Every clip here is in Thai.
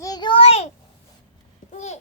จีด้วยนี่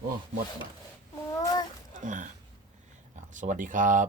โอ้หมดหมูอ่าอ่าสวัสดีครับ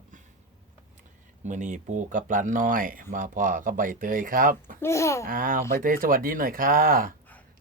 มือนี้ปูกับหลานน้อย มาพ่อกับใบเตยครับนี่อ้าวใบเตยสวัสดีหน่อยค่ะ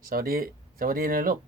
สวัสดี สวัสดีหน่อยลูก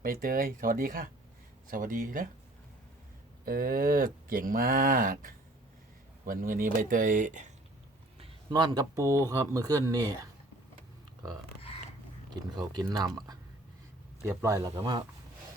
ใบเตยสวัสดีค่ะ สวัสดีนะเออเก่งมาก วันมื้อนี้ใบเตยนอนกับปูครับเมื่อคืนนี่ก็ กินเขาวกินน้ำอะเรียบร้อยแล้วก็มา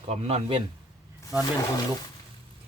กอมนอนเว้นนอนเว้นคุณลุก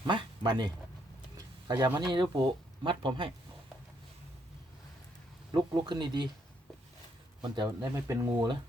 มาบันนี้ขยับมานี่ดูปูมัดผมให้ ลุกลุกขึ้นดีๆมันจะได้ไม่เป็นงูแล้ว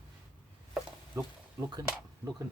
ลุกลุกขึ้น ลุกขึ้น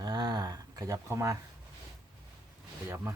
อ่าขยับเข้ามา ขยับมา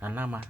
หันหน้ามา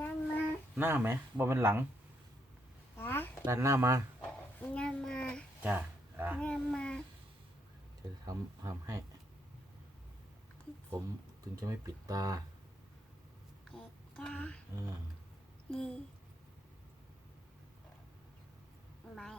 น้ำมาหน้าไหมบนเป็นหลังจ้ะด้านหน้ามา น้ำมาจ้าอ่าน้ำมาจะทำทำให้ ผมถึงจะไม่ปิดตาเด็กจ้าอ่านี่ไม่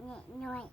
นี่หน่อย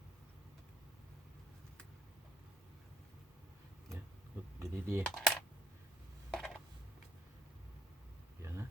ลุกอยู่ดีๆ เดี๋ยวนะ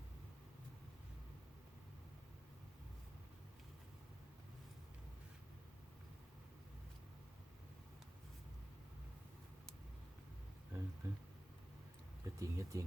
ก็จริงก็จริง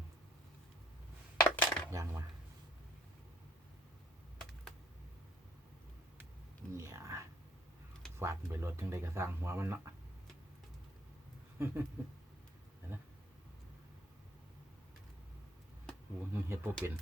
ยังมาเนี่ยฝาดไปรถจังใดก็สร้างหัวมันเนาะนะโอ้นเฮ็ดบ่เป็น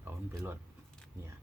เอามันไปรถเนี่ย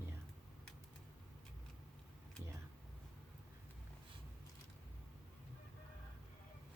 เนี่ย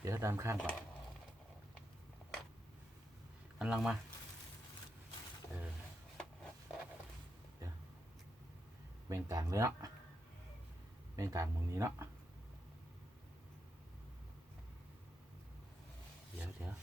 เดี๋ยวด้านข้างก่อนอันลังมา เออ เดี๋ยวแบ่งกลางเลยเนาะแบ่งกลางมุมนี้เนาะ เดี๋ยวเดี๋ยว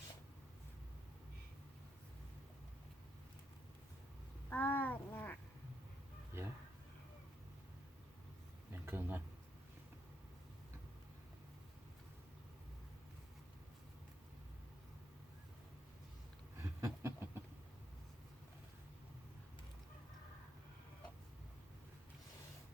ป้อน่ะ เดี๋ยวแบ่งครึ่งก่อน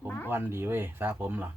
ผม อนดีเว้ยสาผมเหรอ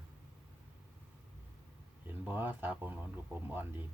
เห็นบอสาผมหลอนกับผมอ่อนดี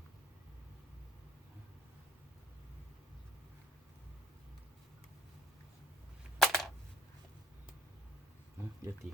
เดี๋ยวตี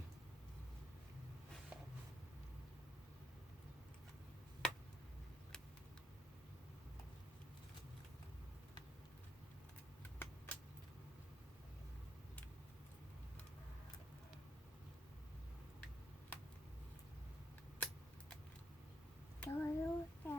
ดูดูจ้ะ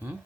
หืม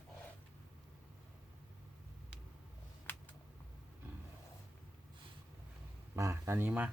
มาต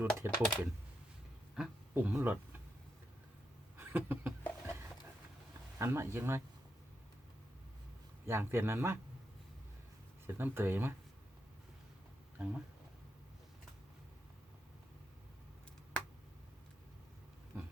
รถเท็ดโปเป็นฮะปุ่มมันหลด อันมาอีกยังไงอย่างเปลี่ยนนั้นมาเสร็จน้ำเตยมาอย่างมาอืม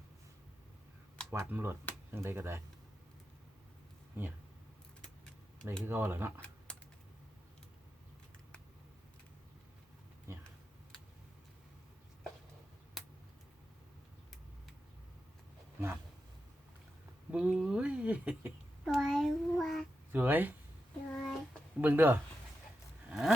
วัดมันหลดยังไดก็ได้ เนี่ยได้คือก็เหรอเนาะ นั่นบุ้ยสวยว่ะสวยสวยเบิ่งเด้อฮะ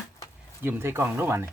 ยิ้มใส่กล่องด้วยวันนี่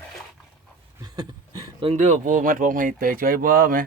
เบิ่งเด้อปูมัดผมให้เตยช่วยบ่ไหม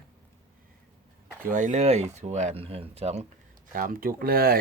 ช่วยเลยชวนเหินสองสามจุกเลย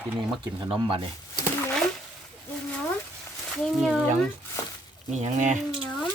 ที่นี่มากินขนมมาเนี่ยกินนมกินนมกินมีนหยัง มมีหยังแน่กินนม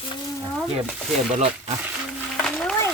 กินนมเทียบเทียบบนรถอะกินนมด้วย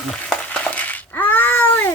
โอ้ย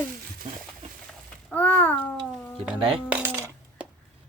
โอ้ยกินอันใด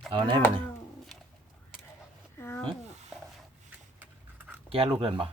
เอาอันไหนมาเนี่ยเอาหึแกลูกเล่นบ่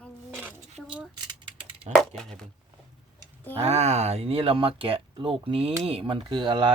อันนี้อันนี้ตัวฮะแกะให้เบิ่งเดี๋ยวอ่าทีนี้เรามาแกะลูกนี้มันคืออะไร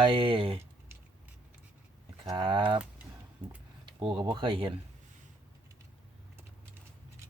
นะครับ ปูก็บ่เคยเห็น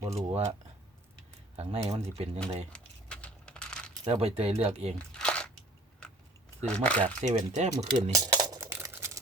บ่รู้ว่าข้างในมันสิเป็นยังไงแล้วใบเตยเลือกเองซื้อมาจากเซเว่นแต่เมื่อคืนนี้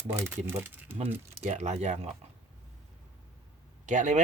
บ่ให้กินเบดมันแกะหลายอย่างหรอกแกะเลยไหม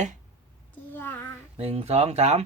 เดี๋ยวหนึ่งสองสาม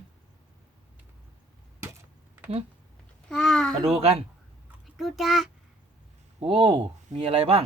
อ่ามาดูกัน ดูจ้าโอ้ มีอะไรบ้าง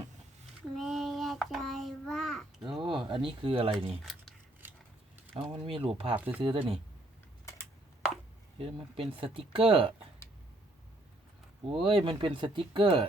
แม่อยากใจว่าโอ้อันนี้คืออะไรนี่เอามันมีรูปภาพซื้อๆด้วยนี่เฮ้ยมันเป็นสติกเกอร์โอ้ยมันเป็นสติกเกอร์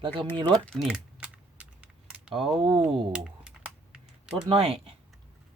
แล้วก็มีรถนี่เอารถน้อย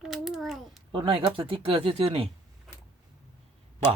ดูหน่อยรถน้อยครับสติกเกอร์ซื้อๆนี่บ่า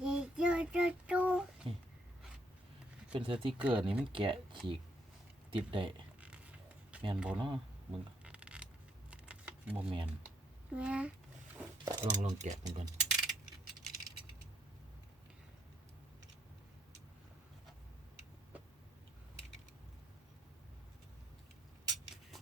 เดี๋ยวเจอเจอจูเป็นสติกเกอร์นี่มันแกะฉีก ติดได้แมนบ่เนาะมึงบ่แมนแม่ลองลองแกะมันก่อน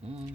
อืม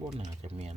บนน่าจะเมียน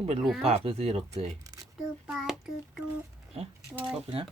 มันเป็นรูปภาพซื่อๆหรอกเตยดูปลาดูดูเอ๊ะโอ้ยก็เป็นนะ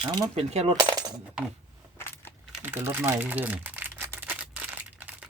เอามันเป็นแค่รถนี่มันเป็นรถใหม่เพื่อนๆนี่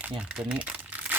เนี่ยตัวนี้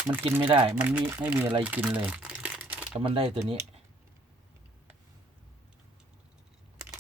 มันกินไม่ได้ มันมีไม่มีอะไรกินเลยแต่มันได้ตัวนี้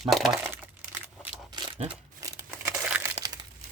มักบ่ฮะ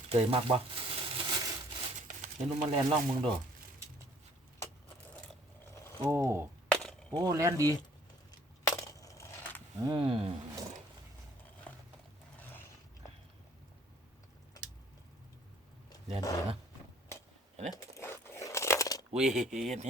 เคยมักบ่เห็นมันแลนล่องมึงดอโอ้ โอ้แลนดี อืมเล่นไปนะเห็นไหมวิ่ง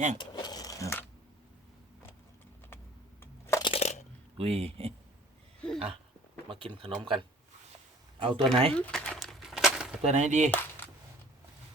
แห้งวิ่งอะ มากินขนมกัน เอาตัวไหนเอาตัวไหนดี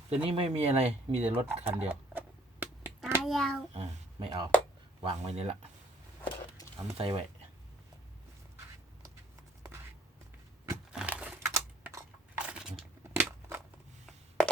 ตัวนี้ไม่มีอะไร มีแต่รถคันเดียวตายาวอ่า ไม่เอา วางไว้นี่ละเอามาใส่ไว้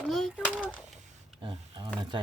นี่ดูเออเอาอันนั้นใส่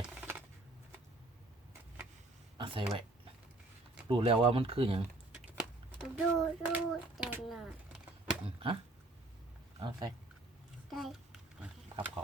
เอาใส่ไว้รู้แล้วว่ามันคืออย่างดูดูแต่หน่อยอืมฮะเอาใส่ ได้ พับเขา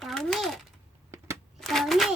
เต่านี่เต่านี่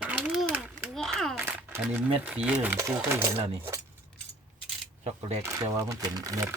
เต่านี่เย้ อันนี้เม็ดสีเลยกูเคยเห็นแล้วนี่ช็อกโกแลตแต่ว่ามันเป็นเม็ด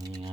นี่ไง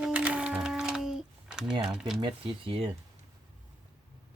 นี่ไงเนี่ยมันเป็นเม็ดสีสี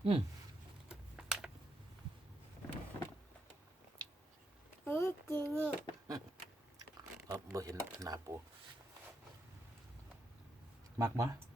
อืมนี่จีนี่เอาบ่เห็นหน้าปูมักมะอืม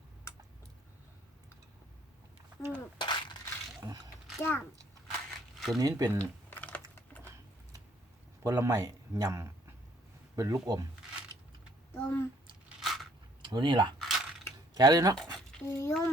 จ้ามตัวนี้เป็นผลไม้ยำเป็นลูกอม ลมตัวนี้ล่ะ แกะเลยเนาะยุ่ม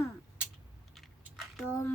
ลม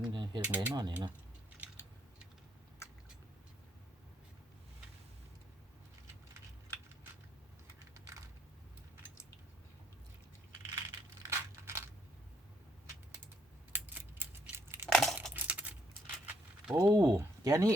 นี่เฮ็ดไหนนอนนี่เนาะ โอ้แกนี่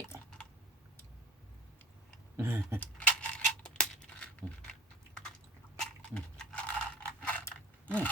อืม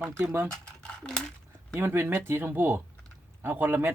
ลองจิ้มเบิ้งนี่มันเป็นเม็ดสีชมพู เอาคนละเม็ด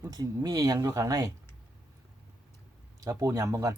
มันมีอย่างอยู่ข้างในแล้วปูยำบ้างกัน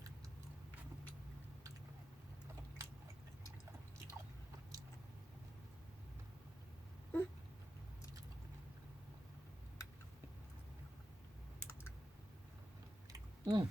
อืม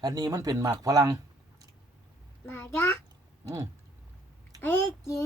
อั นนี้มันเป็นหมากฝรั่งมาจ้ะอืมไอ้กิน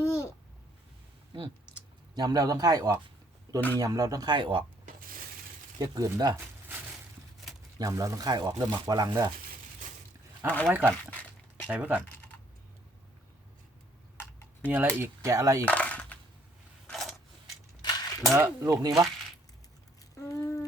นี่ยำแล้วต้องค่ายออก ตัวนี้ยำเราต้องค่ายออกจะเกินเด้อยำเราต้องค่ายออกเริ่มหมักฝรั่งเด้อเอาเอาไว้ก่อน ใส่ไว้ก่อน มีอะไรอีกแกะอะไรอีก แล้วลูกนี้ปะอืม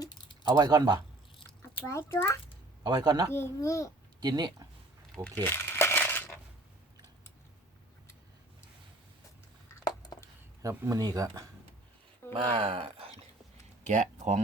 เอาไว้ก่อนปะเอาไปจ้ะเอาไว้ก่อนเนาะกินนี่ กินนี่โอเค ครับมันนี่ก็มาแกะของ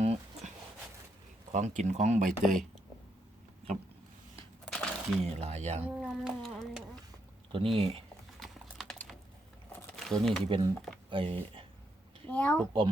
ของกินของใบเตยครับนี่หลายอย่างงมงมตัวนี้ ตัวนี้ที่เป็นไอ้เดี๋ยวลูกอม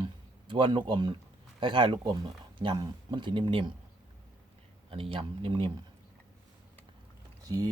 ว้วนลูกอมคล้ายๆลูกอมอะยำมันสีนิ่มๆอันนี้ยำนิ่มๆ สี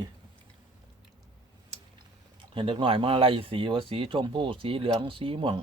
เห็นเด็กหน่อยมาไล่สีว่าสีชมพูสีเหลืองสีม่วง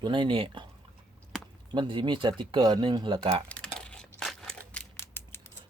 ตัวในนี่มันสีมีสติกเกอร์หนึ่งล้วก็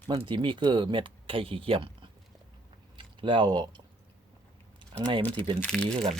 มันสีมีเกอเม็ดไข่ขี้เกียม แล้วข้างในมันสีเป็นสีคือกัน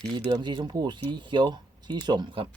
สีเหลืองสีชมพูสีเขียวสีส้มครับ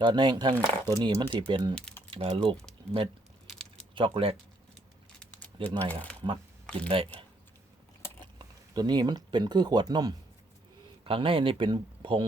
ตอนในทั้งตัวนี้มันสิเป็นลูกเม็ดช็อกโกแลต เรียกหน่อยอะมักกินได้ ตัวนี้มันเป็นคือขวดนมข้างในนี่เป็นผง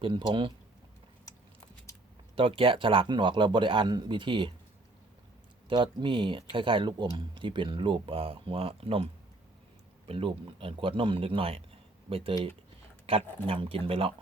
เป็นผงตัวแกะฉลากมันออกเราบริอ่านวิธีจะมีคล้ายๆลูกอมที่เป็นรูปอ่าหัวนม เป็นรูปขวดนมเล็กหน่อย ใบเตยกัดยำกินไปแล้ว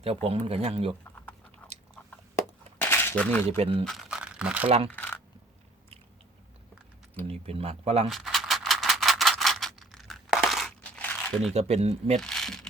แต่ผงมันก็ยั่งอยู่ตัวนี้จะเป็นหมักฝรั่ง ตัวนี้เป็นหมักฝรั่งตัวนี้ก็เป็นเม็ด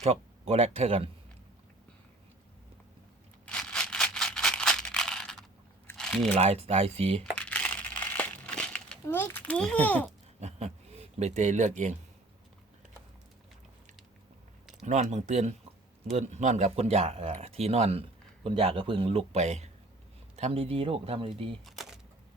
ช็อกโกแลตเท่ากัน นี่ลายลายสีนี่กินนี่ใบเตยเลือกเอง นอนเพิ่งตื่นเดินนอนกับคุณยาเอ่อที่นอนคุณยาก็เพิ่งลุกไปทำดีๆลูกทำดี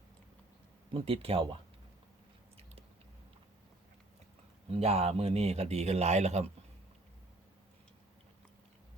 ๆมันติดแขววะคุณ ยามือนี่ก็ดีกันหลายแล้วครับ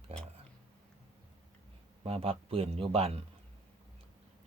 ก็มาพักปืนอยู่บ้าน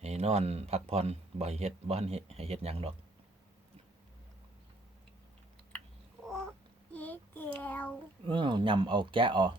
ให้นอนพักผ่อนบ่ให้เฮ็ดบ้านเฮ็ดให้เฮ็ดหยังดอกโอ้ยเดียวเออยำเอาแกะออก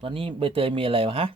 ตอนนี้ใบเตยมีอะไรวะฮะ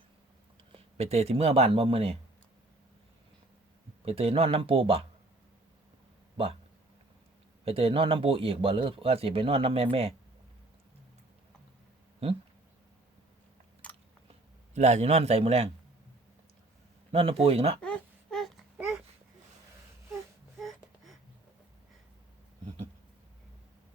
ใบเตยที่เมื่อบ้านบ่เมื่อนี่ใบเตยนอนน้ำปูบ่บ่ใบ เตยนอนน้ำปูอีกบ่หรือว่าสิไปนอนน้ำแม่แม่หึหลาจะนอนใส่มือแรงนอนน้ำปูอีกเนาะ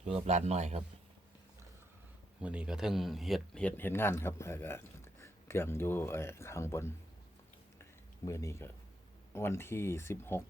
อยู่กับร้านหน่อยครับวันนี้ก็ทั้งเฮ็ดเฮ็ดเฮ็ดงานครับแล้วก็เครื่องอยู่ข้างบน เมื่อนี้ก็วันที่สิบหก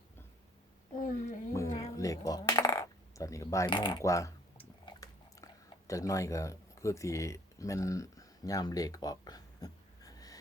อืมมือเลขออก ตอนนี้ก็บ่ายโมงกว่า จากหน้อยก็คือสีมันย่ามเลขออก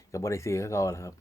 ก็บริซื้อเขาก็แล้วครับ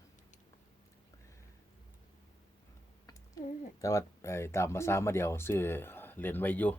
อืมแต่ว่าไอ้ตามภาษามาเดียวซื้อเรียนไว้อยู่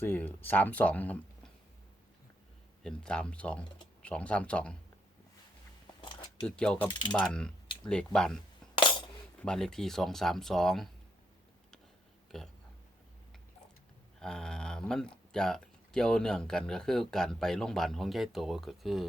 ซื้อสามสองครับเรียนสามสองสองสามสอง คือเกี่ยวกับบ้านเลขบ้านบ้านเลขที่สองสามสองอ่ามันจะเกี่ยวเนื่องกันก็คือการไปโรงพยาบาลของยายโตก็คือ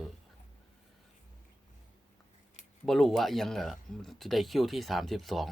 บรู้ว่าอิหยังอะมันจะได้คิวที่สามสิบสอง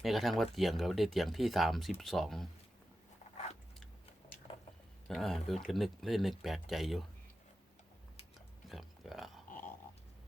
แม้กระทั่งว่าเตียงก็ได้เตียงที่สามสิบสองอ่าก็ก็นึกเลยนึกแปลกใจอยู่ ครับก็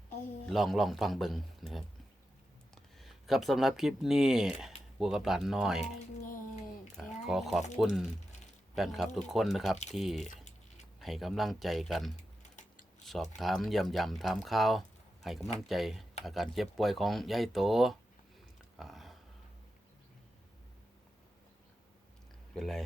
เอ้ย ลองลองฟังเบิงนะครับ ครับสำหรับคลิปนี้บัวกับหลานน้อย ขอขอบคุณแฟนคลับทุกคนนะครับที่ให้กำลังใจกัน สอบถามย่ำยำถามข่าว ให้กำลังใจอาการเจ็บป่วยของยายโตอ่าเป็นไร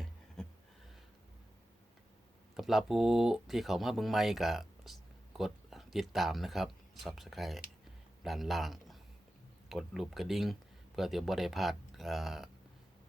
กับลาผู้ที่เขามาเบิ่งใหม่ก็กดติดตามนะครับ Subscribe ด้านล่าง กดรูปกระดิ่ง เพื่อที่บ่ได้พลาดอ่า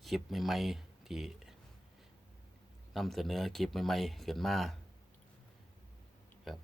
คลิปใหม่ๆที่นำเสนอคลิปใหม่ๆขึ้นมาครับ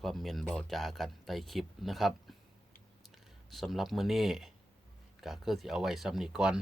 ความเมียนเบาจากันใต้คลิปนะครับสำหรับมื้อนี้ก็คือสิเอาไว้ซ้ำนี้ก่อน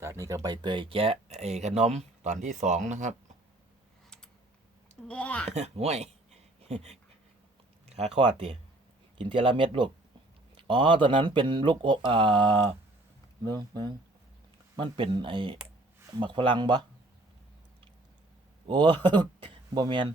ตอนนี้ก็ใบเตยแกะไอ้ขนมตอนที่สองนะครับเดี๋ยวห่วย ขาคลอดติกินเทยละเม็ดลูก อ๋อตัวนั้นเป็นลูกอกอ่าเนึงนึงมันเป็นไอ้หมักฝรั่งบ่โอ้บ่แมน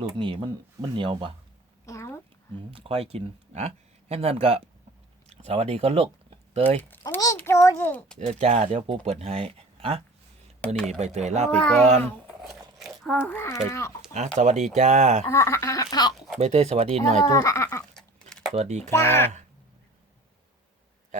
ลูกนี่มันมันเหนียวบ่เอาอืมค่อยกินอะแค่นั้นก็ สวัสดีก็ลูกเตยอันนี้ดูดิเดี๋ยวจ้า เดี๋ยวปูเปิดให้อะมื้อนี้ใบเตยลาไปก่อนโอ้ย ไปอะสวัสดีจ้าใบเตยสวัสดีหน่อยทุกสวัสดีค่ะไอ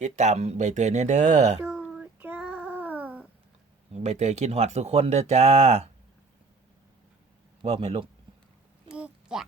ติดตามใบเตยเนี่ยเด้อดูเจ้าใบเตยกินหอดทุกคนเด้อจ้าว่าไหมลูกนี่จะ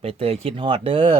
ใบเตยคิดหอดเด้อ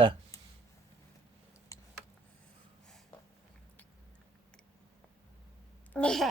เนี่ย